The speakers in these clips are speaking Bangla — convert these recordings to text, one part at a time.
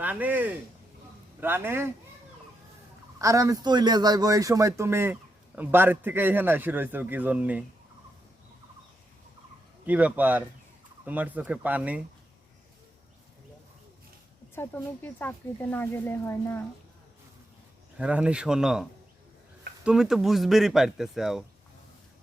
রানে রানে। আর আমি চইলে যাইবো এই সময় তুমি বাড়ির থেকে এখানে আসি রয়েছো কি জন্যে? কি ব্যাপার? তোমার চোখে পানি? আচ্ছা তুমি কি চাকরিতে না গেলে হয় না? রানী শোনো তুমি তো বুঝবেরই পারতেছাও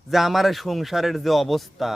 যে আমার সংসারের যে অবস্থা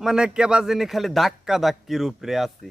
মানে কেবা যিনি খালি ধাক্কা ধাক্কির উপরে আছি।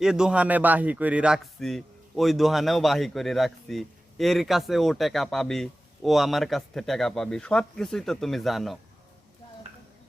এ দোহানে বাহি করে রাখছি ওই দোহানেও বাহি করে রাখছি। এর কাছে ও টাকা পাবি ও আমার কাছ থেকে টাকা পাবি সব কিছুই তো তুমি জানো।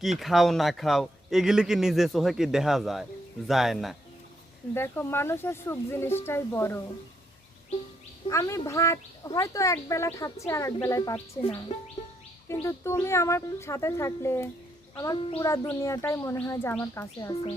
কি খাও না খাও এগুলি কি নিজে চোখে কি দেখা যায়? যায় না। দেখো মানুষের সুখ জিনিসটাই বড়। আমি ভাত হয়তো এক বেলা খাচ্ছি আর এক বেলায় পাচ্ছি না। কিন্তু তুমি আমার সাথে থাকলে আমার পুরা দুনিয়াটাই মনে হয় যে আমার কাছে আছে।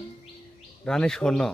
রানী শোনো।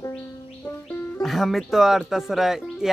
আমি তো আর তাছাড়া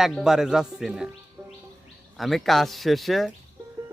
একবারে যাচ্ছি না। আমি কাজ শেষে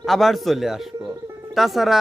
আবার চলে আসব। তাছাড়া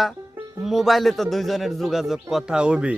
মোবাইলে তো দুইজনের যোগাযোগ কথা হবি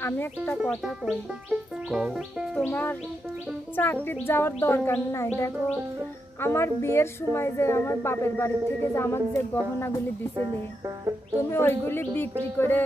আমি একটা কথা কই। কও। তোমার চাকরির যাওয়ার দরকার নাই। দেখো আমার বিয়ের সময় যে আমার বাপের বাড়ি থেকে যে আমার যে গহনাগুলি দিছিলে তুমি ওইগুলি বিক্রি করে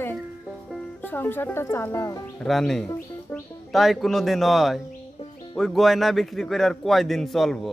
সংসারটা চালাও। রানী তাই কোনো দিন হয় ওই গয়না বিক্রি করে আর কয়দিন চলবো?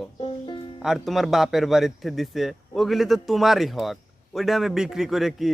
আর তোমার বাপের বাড়িতে দিছে ওগুলি তো তোমারই হক। ওইটা আমি বিক্রি করে কি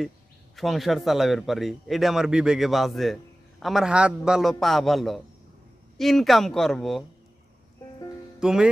সংসার চালাবের পারি? এটা আমার বিবেকে বাজে। আমার হাত ভালো পা ভালো। ইনকাম করব। তুমি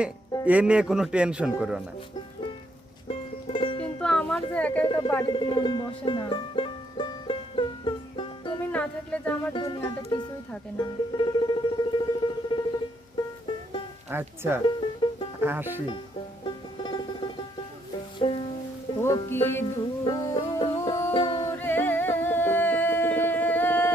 এ নিয়ে কোনো টেনশন করো না। কিন্তু আমার যে একা একা বাড়িতে মন বসে না না থাকলে যে আমার দুনিয়াটা কিছুই থাকে না। আচ্ছা আসি। ও কি দূরে?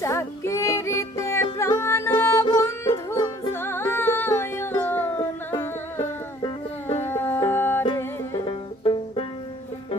চাকিরিতে প্রাণ বন্ধু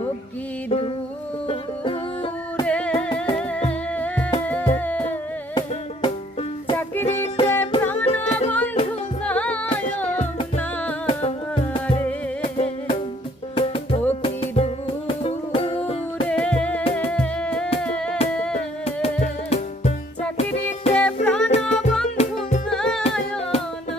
ও কি দূরে?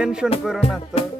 টেনশন করো না তো।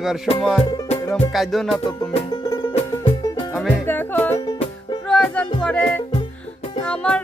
যাইবার সময় এরকম কাঁদো না তো তুমি? আমি দেখো, প্রয়োজন পরে আমার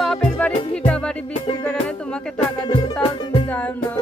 বাপের বাড়ি, ভিটা বাড়ি বিক্রি করে তোমাকে টাকা দেবো, তাও তুমি যাও না।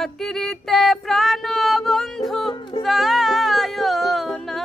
চাকরিতে প্রাণ বন্ধু যায় না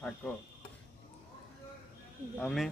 থাকো। আমি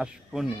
আসবনি